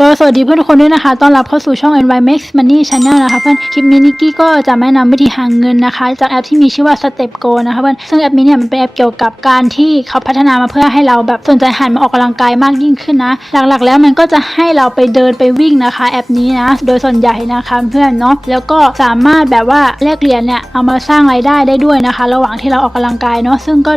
ก็สวัสดีเพื่อนทุกคนด้วยนะคะ ต้อนรับเข้าสู่ช่อง NYMax Money Channel นะคะเพื่อน คลิปนี้นิกกี้ก็จะแนะนำวิธีหาเงินนะคะ จากแอปที่มีชื่อว่า Step Go นะคะเพื่อน ซึ่งแอปนี้เนี่ยมันเป็นแอปเกี่ยวกับการที่เขาพัฒนามาเพื่อให้เราแบบสนใจหันมาออกกำลังกายมากยิ่งขึ้นนะ หลักๆ แล้วมันก็จะให้เราไปเดินไปวิ่งนะคะ แอปนี้นะ โดยส่วนใหญ่นะคะเพื่อนเนาะ แล้วก็สามารถแบบว่าแลกเหรียญเนี่ยเอามาสร้างรายได้ได้ด้วยนะคะ ระหว่างที่เราออกกำลังกายเนาะ ซึ่งก็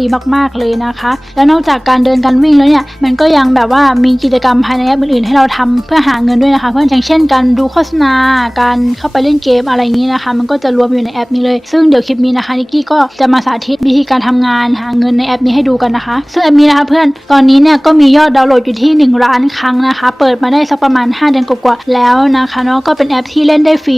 ดีมากๆเลยนะคะ แล้วนอกจากการเดินการวิ่งแล้วเนี่ย มันก็ยังแบบว่ามีกิจกรรมภายในแอปอื่นๆ ให้เราทำเพื่อหาเงินด้วยนะคะ เพื่อนอย่างเช่นการดูโฆษณา การเข้าไปเล่นเกมอะไรอย่างนี้นะคะ มันก็จะรวมอยู่ในแอปนี้เลย ซึ่งเดี๋ยวคลิปนี้นะคะนิกกี้ก็จะมาสาธิตวิธีการทำงานหาเงินในแอปนี้ให้ดูกันนะคะ ซึ่งแอปนี้นะคะเพื่อนตอนนี้เนี่ยก็มียอดดาวน์โหลดอยู่ที่ 1 ล้านครั้งนะคะ เปิดมาได้สักประมาณ 5 เดือนกว่าๆแล้วนะคะเนาะก็เป็นแอปที่เล่นได้ฟรี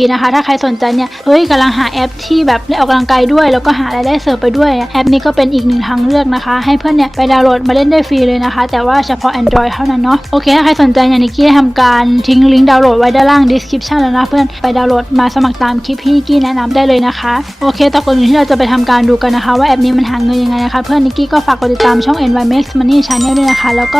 นะคะ ถ้าใครสนใจเนี่ยเฮ้ยกำลังหาแอปที่แบบได้ออกกำลังกายด้วย แล้วก็หารายได้เสริมไปด้วยแอปนี้ก็เป็นอีกหนึ่งทางเลือกนะคะ ให้เพื่อนเนี่ยไปดาวน์โหลดมาเล่นได้ฟรีเลยนะคะ แต่ว่าเฉพาะ Android เท่านั้นเนาะโอเคถ้าใครสนใจเนี่ยนิกกี้ได้ทำการทิ้งลิงก์ดาวน์โหลดไว้ด้านล่าง description แล้วนะเพื่อนไปดาวน์โหลดมาสมัครตามคลิปที่นิกกี้แนะนำได้เลยนะคะ โอเคต่ก่อนอื่นที่เราจะไปทำการดูกันนะคะ ว่าแอปนี้มันหาเงินยังไงนะคะ เพื่อนนิกกี้ก็ฝากกดติดตามช่อง NYMax Money Channel ด้วยนะคะ แล้วก็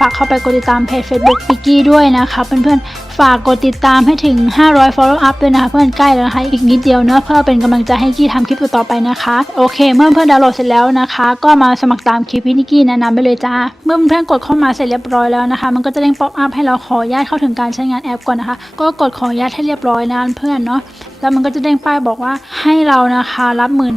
ฝากเข้าไปกดติดตามเพจ Facebook นิกกี้ด้วยนะคะเพื่อนๆ ฝากกดติดตามให้ถึง 500 follow up ด้วยนะคะเพื่อนใกล้แล้วนะคะอีกนิดเดียวเนอะเพื่อเป็นกำลังใจให้กี้ทำคลิปต่อๆไปนะคะ โอเค เมื่อเพื่อนดาวน์โหลดเสร็จแล้วนะคะ ก็มาสมัครตามคลิปที่นิกกี้แนะนำไปเลยจ้าเมื่อเพื่อนกดเข้ามาเสร็จเรียบร้อยแล้วนะคะ มันก็จะเด้งป๊อปอัพให้เราขออนุญาตเข้าถึงการใช้งานแอปก่อนนะคะ ก็กดขออนุญาตให้เรียบร้อยนะเพื่อนเนาะแล้วมันก็จะเด้งป้ายบอกว่าให้เรานะคะรับหมื่น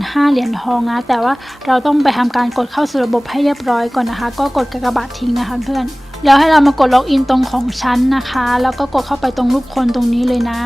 ห้าเหรียญทองนะแต่ว่าเราต้องไปทำการกดเข้าสู่ระบบให้เรียบร้อยก่อนนะคะ ก็กดกากบาททิ้งนะคะเพื่อน แล้วให้เรามากดล็อกอินตรงของฉันนะคะ แล้วก็กดเข้าไปตรงรูปคนตรงนี้เลยนะ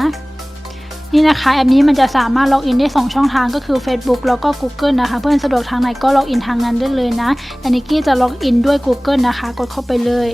นี่นะคะแอปนี้มันจะสามารถล็อกอินได้ 2 ช่องทางก็คือ Facebook แล้วก็ Google นะคะ เพื่อนสะดวกทางไหนก็ล็อกอินทางนั้นได้เลยนะแต่นิกกี้จะล็อกอินด้วย Google นะคะ กดเข้าไปเลย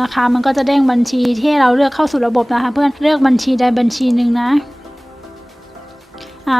นะคะ มันก็จะเด้งบัญชีที่เราเลือกเข้าสู่ระบบนะคะ เพื่อนเลือกบัญชีใดบัญชีหนึ่งนะ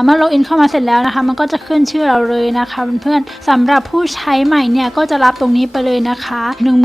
เมื่อล็อกอินเข้ามาเสร็จแล้วนะคะ มันก็จะขึ้นชื่อเราเลยนะคะเพื่อนๆสำหรับผู้ใช้ใหม่เนี่ยก็จะรับตรงนี้ไปเลยนะคะ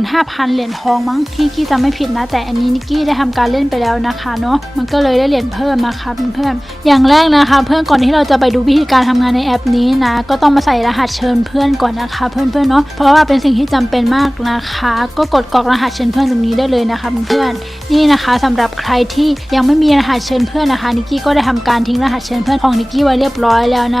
15,000 เหรียญทองมั้งที่กี้จำไม่ผิดนะ แต่อันนี้นิกกี้ได้ทำการเล่นไปแล้วนะคะเนาะมันก็เลยได้เหรียญเพิ่มนะคะเพื่อนๆอย่างแรกนะคะ เพื่อนก่อนที่เราจะไปดูวิธีการทำงานในแอปนี้นะ ก็ต้องมาใส่รหัสเชิญเพื่อนก่อนนะคะ เพื่อนๆเนาะเพราะว่าเป็นสิ่งที่จำเป็นมากนะคะ ก็กดกรอกรหัสเชิญเพื่อนตรงนี้ได้เลยนะคะเพื่อนๆนี่นะคะสำหรับใครที่ยังไม่มีรหัสเชิญเพื่อนนะคะนิกกี้ก็ได้ทำการทิ้งรหัสเชิญเพื่อนของนิกกี้ไว้เรียบร้อยแล้วน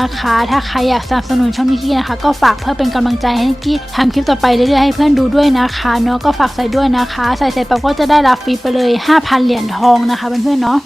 ะคะ ถ้าใครอยากสนับสนุนช่องนิกกี้นะคะ ก็ฝากเพื่อเป็นกำลังใจให้นิกกี้ทำคลิปต่อไปเรื่อยๆให้เพื่อนดูด้วยนะคะเนาะก็ฝากใส่ด้วยนะคะ ใส่เสร็จปั๊บก็จะได้รับฟรีไปเลย 5,000 เหรียญทองนะคะเพื่อนๆเนาะ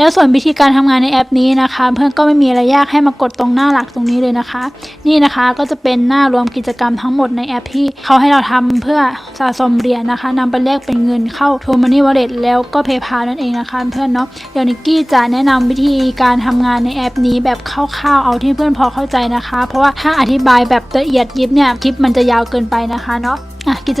แล้วส่วนวิธีการทำงานในแอปนี้นะคะ เพื่อนก็ไม่มีอะไรยากให้มากดตรงหน้าหลักตรงนี้เลยนะคะ นี่นะคะก็จะเป็นหน้ารวมกิจกรรมทั้งหมดในแอปที่เขาให้เราทำเพื่อ สะสมเหรียญนะคะนำไปแลกเป็นเงินเข้า t ูมันนี่วอลเล็ตแล้วก็เพย์พานั่นเองนะคะเพื่อนเนาะเดี๋ยวนิกกี้จะแนะนำวิธีการทำงานในแอปนี้แบบคร่าวๆเอาที่เพื่อนพอเข้าใจนะคะ เพราะว่าถ้าอธิบายแบบละเอียดยิบเนี่ยคลิปมันจะยาวเกินไปนะคะเนาะอะกิจ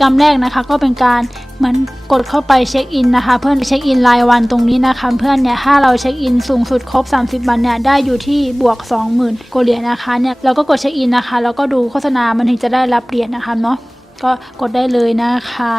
กรรมแรกนะคะก็เป็นการเหมือนกดเข้าไปเช็คอินนะคะ เพื่อนเช็คอินรายวันตรงนี้นะคะ เพื่อนเนี่ยถ้าเราเช็คอินสูงสุดครบ 30 วันเนี่ยได้อยู่ที่บวก 20,000กว่าเหรียญนะคะเนี่ยเราก็กดเช็คอินนะคะแล้วก็ดูโฆษณามันถึงจะได้รับเหรียญนะคะเนาะ ก็กดได้เลยนะคะ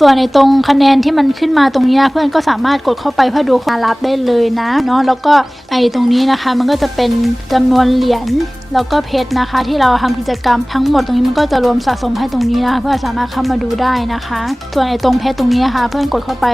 ส่วนในตรงคะแนนที่มันขึ้นมาตรงนี้นะเพื่อนก็สามารถกดเข้าไปเพื่อดูความรับได้เลยนะเนาะแล้วก็ไอตรงนี้นะคะ มันก็จะเป็นจำนวนเหรียญแล้วก็เพชรนะคะ ที่เราทำกิจกรรมทั้งหมดตรงนี้มันก็จะรวมสะสมให้ตรงนี้นะคะ เพื่อสามารถเข้ามาดูได้นะคะ ส่วนไอตรงเพชรตรงนี้นะคะ เพื่อนกดเข้าไป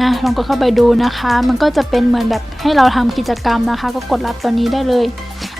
นะลองกดเข้าไปดูนะคะ มันก็จะเป็นเหมือนแบบให้เราทำกิจกรรมนะคะ ก็กดรับตัวนี้ได้เลย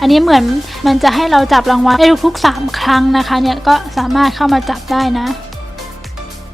อันนี้เหมือนมันจะให้เราจับรางวัลได้ทุกๆ 3 ครั้งนะคะเนี่ยก็สามารถเข้ามาจับได้นะ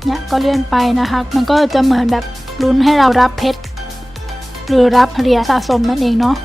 เนี่ยก็เลื่อนไปนะคะ มันก็จะเหมือนแบบลุ้นให้เรารับเพชรหรือรับเหรียญสะสมนั่นเองเนาะ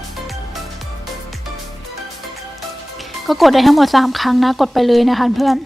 ก็กดได้ทั้งหมด 3 ครั้งนะ กดไปเลยนะคะเพื่อน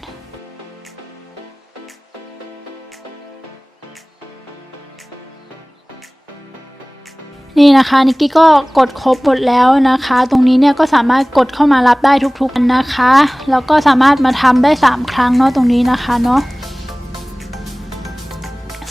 นี่นะคะนิกกี้ก็กดครบหมดแล้วนะคะ ตรงนี้เนี่ยก็สามารถกดเข้ามารับได้ทุกๆวันนะคะแล้วก็สามารถมาทำได้ 3 ครั้งเนาะตรงนี้นะคะเนาะ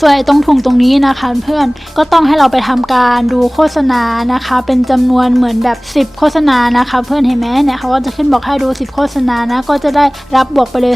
ส่วนไอ้ตรงถุงตรงนี้นะคะเพื่อนก็ต้องให้เราไปทำการดูโฆษณานะคะ เป็นจำนวนเหมือนแบบ 10 โฆษณานะคะ เพื่อนเห็นไหมเนี่ยเขาก็จะขึ้นบอกให้ดู 10 โฆษณานะก็จะได้รับบวกไปเลย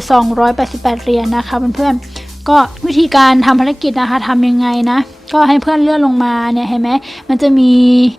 288เหรียญนะคะเพื่อนๆก็วิธีการทำภารกิจนะคะทำยังไงนะ ก็ให้เพื่อนเลื่อนลงมาเนี่ยเห็นไหมมันจะมี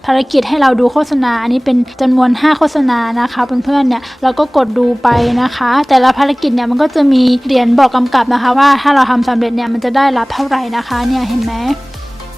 ภารกิจให้เราดูโฆษณา อันนี้เป็นจำนวน 5 โฆษณานะคะเพื่อนๆเนี่ยเราก็กดดูไปนะคะ แต่ละภารกิจเนี่ยมันก็จะมีเหรียญบอกกำกับนะคะ ว่าถ้าเราทำสำเร็จเนี่ยมันจะได้รับเท่าไหร่นะคะเนี่ยเห็นไหม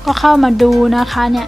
ก็เข้ามาดูนะคะเนี่ย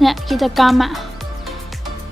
เนี่ยกิจกรรมอะ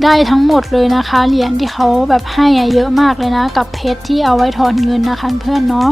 ได้ทั้งหมดเลยนะคะเหรียญที่เขาแบบให้เยอะมากเลยนะ กับเพชรที่เอาไว้ถอนเงินนะคะเพื่อนเนาะ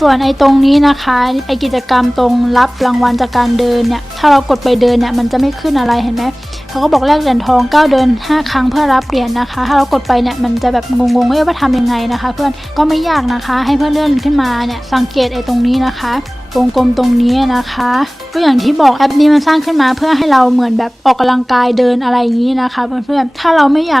ส่วนไอ้ตรงนี้นะคะไอ้กิจกรรมตรงรับรางวัลจากการเดินเนี่ยถ้าเรากดไปเดินเนี่ยมันจะไม่ขึ้นอะไรเห็นไหมเขาก็บอกแลกเหรียญทอง9เดิน 5 ครั้งเพื่อรับเหรียญนะคะ ถ้าเรากดไปเนี่ยมันจะแบบงงๆเอ้ว่าทำยังไงนะคะ เพื่อนก็ไม่ยากนะคะ ให้เพื่อนเลื่อนขึ้นมาเนี่ยสังเกตไอ้ตรงนี้นะคะ วงกลมตรงนี้นะคะ ก็อย่างที่บอกแอปนี้มันสร้างขึ้นมาเพื่อให้เราเหมือนแบบออกกำลังกายเดินอะไรอย่างนี้นะคะเพื่อนๆถ้าเราไม่อยา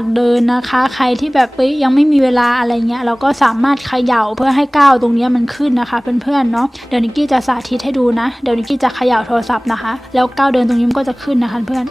กเดินนะคะ ใครที่แบบเอ้ยยังไม่มีเวลาอะไรเงี้ยเราก็สามารถเขย่าเพื่อให้ก้าวตรงนี้มันขึ้นนะคะเพื่อนๆเนาะเดี๋ยวนิกกี้จะสาธิตให้ดูนะ เดี๋ยวนิกกี้จะเขย่าโทรศัพท์นะคะ แล้วก้าวเดินตรงนี้มันก็จะขึ้นนะคะเพื่อน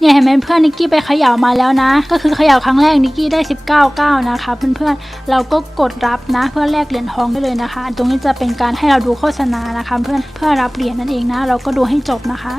เนี่ยเห็นไหมเพื่อนนิกกี้ไปเขย่ามาแล้วนะ ก็คือเขย่าครั้งแรกนิกกี้ได้ 19ก้าวนะคะเพื่อนๆเราก็กดรับนะ เพื่อแลกเหรียญทองได้เลยนะคะ ตรงนี้จะเป็นการให้เราดูโฆษณานะคะ เพื่อนเพื่อรับเหรียญนั่นเองนะ เราก็ดูให้จบนะคะ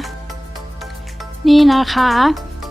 นี่นะคะ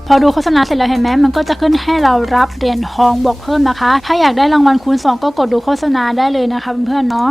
พอดูโฆษณาเสร็จแล้วเห็นไหมมันก็จะขึ้นให้เรารับเหรียญทองบวกเพิ่มนะคะ ถ้าอยากได้รางวัลคูณ 2 ก็กดดูโฆษณาได้เลยนะคะเพื่อนๆเนาะ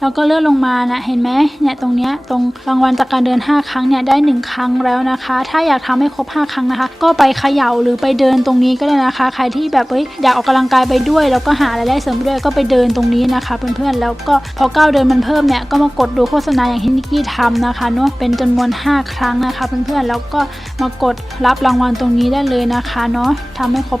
แล้วก็เลื่อนลงมานะเห็นไหมเนี่ยตรงเนี้ยตรงรางวัลจากการเดิน 5 ครั้งเนี่ยได้ 1 ครั้งแล้วนะคะ ถ้าอยากทำให้ครบ 5 ครั้งนะคะ ก็ไปเขย่าหรือไปเดินตรงนี้ก็ได้นะคะ ใครที่แบบเอ้ยอยากออกกำลังกายไปด้วย แล้วก็หารายได้เสริมด้วยก็ไปเดินตรงนี้นะคะเพื่อนๆแล้วก็พอก้าวเดินมันเพิ่มเนี่ยก็มากดดูโฆษณาอย่างที่นิกกี้ทำนะคะเนาะเป็นจำนวน 5 ครั้งนะคะเพื่อนๆแล้วก็มากดรับรางวัลตรงนี้ได้เลยนะคะเนาะทำให้ครบ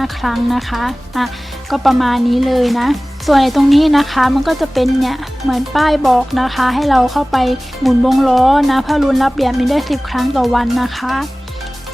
5 ครั้งนะคะอะก็ประมาณนี้เลยนะ ส่วนในตรงนี้นะคะมันก็จะเป็นเนี่ยเหมือนป้ายบอกนะคะ ให้เราเข้าไปหมุนวงล้อนะเพื่อลุ้นรับเหรียญมีได้ 10 ครั้งต่อวันนะคะ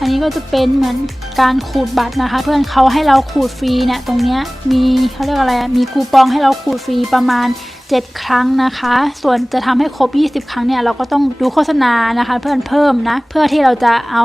อันนี้ก็จะเป็นเหมือนการขูดบัตรนะคะ เพื่อนเขาให้เราขูดฟรีเนี่ยตรงเนี้ยมีเขาเรียกอะไรมีคูปองให้เราขูดฟรีประมาณ 7 ครั้งนะคะ ส่วนจะทำให้ครบ 20 ครั้งเนี่ยเราก็ต้องดูโฆษณานะคะ เพื่อนเพิ่มนะเพื่อที่เราจะเอา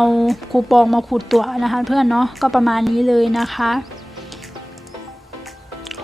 คูปองมาขูดตัวนะคะ เพื่อนเนาะก็ประมาณนี้เลยนะคะ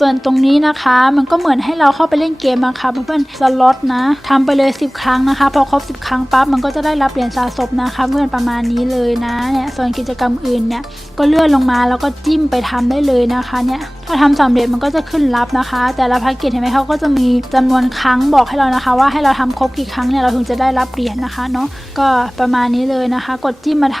ส่วนตรงนี้นะคะ มันก็เหมือนให้เราเข้าไปเล่นเกมอะค่ะเพื่อนๆสล็อตนะทำไปเลย 10 ครั้งนะคะ พอครบ 10 ครั้งปั๊บมันก็จะได้รับเหรียญสะสมนะคะ เพื่อนประมาณนี้เลยนะเนี่ยส่วนกิจกรรมอื่นเนี่ยก็เลื่อนลงมาแล้วก็จิ้มไปทำได้เลยนะคะเนี่ยถ้าทำสำเร็จมันก็จะขึ้นรับนะคะ แต่ละภารกิจเห็นไหมเขาก็จะมีจำนวนครั้งบอกให้เรานะคะ ว่าให้เราทำครบกี่ครั้งเนี่ยเราถึงจะได้รับเหรียญนะคะเนาะก็ประมาณนี้เลยนะคะ กดจิ้มมาท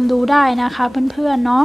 ำดูได้นะคะ เพื่อนๆเนาะ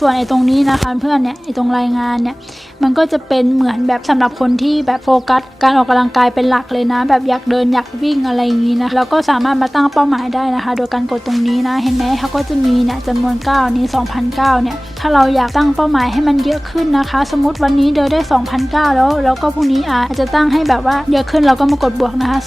ส่วนไอ้ตรงนี้นะคะเพื่อนเนี่ยไอ้ตรงรายงานเนี่ยมันก็จะเป็นเหมือนแบบสำหรับคนที่แบบโฟกัส การออกกำลังกายเป็นหลักเลยนะ แบบอยากเดินอยากวิ่งอะไรอย่างนี้นะแล้วก็สามารถมาตั้งเป้าหมายได้นะคะ โดยการกดตรงนี้นะ เห็นไหมเขาก็จะมีเนี่ยจำนวน9นี้2,009เนี่ยถ้าเราอยากตั้งเป้าหมายให้มันเยอะขึ้นนะคะ สมมติวันนี้เดินได้2,009แล้วแล้วก็พรุ่งนี้อาจจะตั้งให้แบบว่าเยอะขึ้นเราก็มากดบวกนะคะ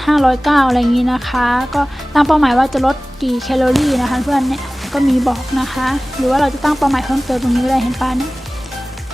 2,509อะไรอย่างนี้นะคะ ก็ตั้งเป้าหมายว่าจะลดกี่แคลอรี่นะคะเพื่อนเนี่ย ก็มีบอกนะคะ หรือว่าเราจะตั้งเป้าหมายเพิ่มเติมตรงนี้ก็ได้เห็นปะเนี่ย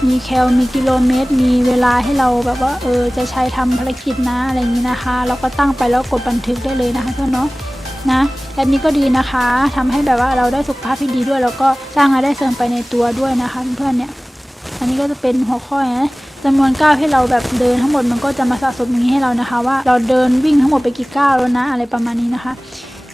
มีแคลมีกิโลเมตร มีเวลาให้เราแบบว่าเออจะใช้ทำภารกิจนะอะไรอย่างนี้นะคะ เราก็ตั้งไปแล้วกดบันทึกได้เลยนะคะเพื่อนเนาะนะแอปนี้ก็ดีนะคะทำให้แบบว่าเราได้สุขภาพที่ดีด้วย แล้วก็สร้างรายได้เสริมไปในตัวด้วยนะคะเพื่อนเนี่ยอันนี้ก็จะเป็นหัวข้อนะจำนวนก้าวให้เราแบบเดินทั้งหมดมันก็จะมาสะสมอย่างนี้ให้เรานะคะ ว่าเราเดินวิ่งทั้งหมดไปกี่ก้าวแล้วนะ อะไรประมาณนี้นะคะ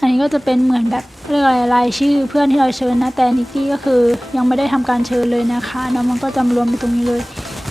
อันนี้ก็จะเป็นเหมือนแบบ เรียกอะไรรายชื่อเพื่อนที่เราเชิญนะ แต่นิกกี้ก็คือยังไม่ได้ทำการเชิญเลยนะคะเนาะมันก็จะมารวมไปตรงนี้เลย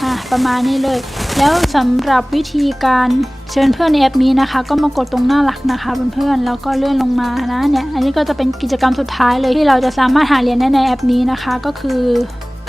อะประมาณนี้เลย แล้วสำหรับวิธีการเชิญเพื่อนในแอปนี้นะคะ ก็มากดตรงหน้าหลักนะคะเพื่อนๆแล้วก็เลื่อนลงมานะเนี่ยอันนี้ก็จะเป็นกิจกรรมสุดท้ายเลยที่เราจะสามารถหาเหรียญได้ในแอปนี้นะคะ ก็คือ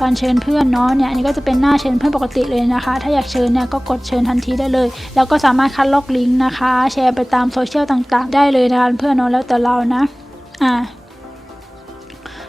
การเชิญเพื่อนเนาะเนี่ยอันนี้ก็จะเป็นหน้าเชิญเพื่อนปกติเลยนะคะ ถ้าอยากเชิญเนี่ยก็กดเชิญทันทีได้เลย แล้วก็สามารถคัดลอกลิงก์นะคะ แชร์ไปตามโซเชียลต่างๆ ได้เลยนะคะเพื่อนเนาะแล้วแต่เรานะ อ่า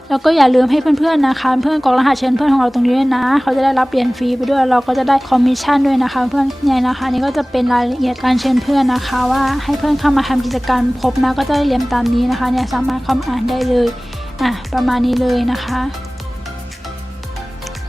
แล้วก็อย่าลืมให้เพื่อนๆนะคะ เพื่อนกรอกรหัสเชิญเพื่อนของเราตรงนี้ด้วยนะ เขาจะได้รับเหรียญฟรีไปด้วยเราก็จะได้คอมมิชชั่นด้วยนะคะ เพื่อนเนี่ยนะคะ นี่ก็จะเป็นรายละเอียดการเชิญเพื่อนนะคะ ว่าให้เพื่อนเข้ามาทำกิจกรรมครบนะก็จะได้เรียญตามนี้นะคะเนี่ยสามารถเข้ามาอ่านได้เลยอะประมาณนี้เลยนะคะ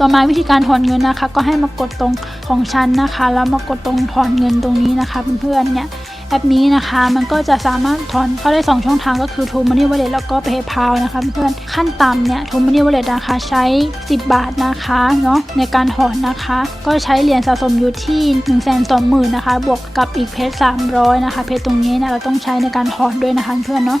ต่อมาวิธีการถอนเงินนะคะ ก็ให้มากดตรงของฉันนะคะ แล้วมากดตรงถอนเงินตรงนี้นะคะเพื่อนๆเนี่ย แอปนี้นะคะมันก็จะสามารถถอนเข้าได้ 2 ช่องทางก็คือ True Money Wallet แล้วก็ PayPal นะคะเพื่อนขั้นต่ำเนี่ย True Money Wallet นะคะใช้ 10 บาทนะคะเนาะในการถอนนะคะ ก็ใช้เหรียญสะสมอยู่ที่ 1 2 0 0 0 0นะคะ บวกกับอีกเพจ300 นะคะ เพจตรงนี้เนี่ยเราต้องใช้ในการถอนด้วยนะคะเพื่อนเนาะ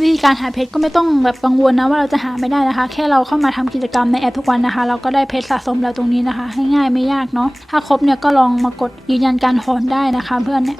วิธีการหาเพชรก็ไม่ต้องแบบกังวลนะว่าเราจะหาไม่ได้นะคะ แค่เราเข้ามาทำกิจกรรมในแอปทุกวันนะคะ เราก็ได้เพชรสะสมแล้วตรงนี้นะคะง่ายๆไม่ยากเนาะถ้าครบเนี่ยก็ลองมากดยืนยันการถอนได้นะคะ เพื่อนเนี่ย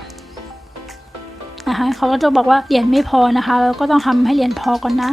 นะคะเขาก็จะบอกว่าเหรียญไม่พอนะคะเราก็ต้องทำให้เหรียญพอก่อนนะ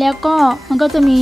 แล้วก็มันก็จะมี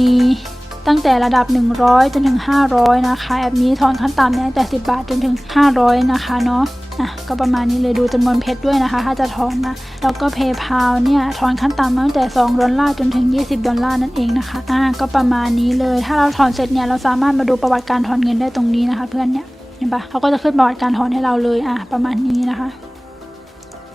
ตั้งแต่ระดับ 100 จนถึง 500 นะคะแอปนี้ถอนขั้นต่ำเนี่ยตั้งแต่ 10 บาทจนถึง 500 นะคะเนาะอะก็ประมาณนี้เลยดูจำนวนเพชรด้วยนะคะ ถ้าจะถอนนะ แล้วก็ PayPal เนี่ยถอนขั้นต่ำตั้งแต่ 2 ดอลลาร์จนถึง 20 ดอลลาร์นั่นเองนะคะอ่าก็ประมาณนี้เลย ถ้าเราถอนเสร็จเนี่ยเราสามารถมาดูประวัติการถอนเงินได้ตรงนี้นะคะ เพื่อนเนี่ยเห็นปะเขาก็จะขึ้นประวัติการถอนให้เราเลยอะประมาณนี้นะคะ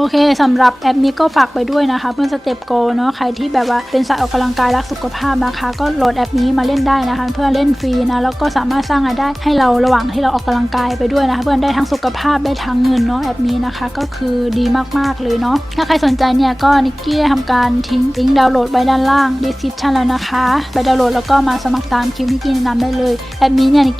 โอเคสำหรับแอปนี้ก็ฝากไปด้วยนะคะเพื่อนสเต็ปโกเนาะใครที่แบบว่าเป็นสายออกกำลังกายรักสุขภาพนะคะ ก็โหลดแอปนี้มาเล่นได้นะคะ เพื่อเล่นฟรีนะแล้วก็สามารถสร้างรายได้ให้เราระหว่างที่เราออกกำลังกายไปด้วยนะคะเพื่อนได้ทั้งสุขภาพได้ทั้งเงินเนาะแอปนี้นะคะ ก็คือดีมากๆเลยเนาะถ้าใครสนใจเนี่ยก็นิกกี้ได้ทำการทิ้งลิงก์ดาวน์โหลดไว้ด้านล่าง description แล้วนะคะไปดาวน์โหลดแล้วก็มาสมัครตามคลิปนิกกี้แนะนำได้เลยแอปนี้เนี่ยนิก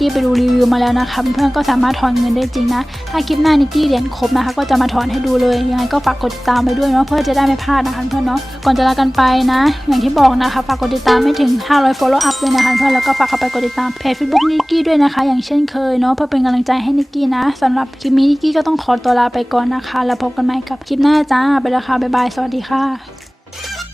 กี้ไปดูรีวิวมาแล้วนะคะเพื่อนก็สามารถถอนเงินได้จริงนะถ้าคลิปหน้านิกกี้เหรียญครบนะคะ ก็จะมาถอนให้ดูเลยยังไงก็ฝากกดติดตามไปด้วยเนาะเพื่อจะได้ไม่พลาดนะคะเพื่อนเนาะก่อนจะลากันไปนะ อย่างที่บอกนะคะฝากกดติดตามไม่ถึง 500 follow up ด้วยนะคะเพื่อนแล้วก็ฝากเข้าไปกดติดตามเพจ Facebook นิกกี้ด้วยนะคะ อย่างเช่นเคยเนาะเพื่อเป็นกำลังใจให้นิกกี้นะสำหรับคลิปนี้นิกกี้ก็ต้องขอตัวลาไปก่อนนะคะ แล้วพบกันใหม่กับคลิปหน้าจ้าไปแล้วค่ะบ๊ายบายสวัสดีค่ะ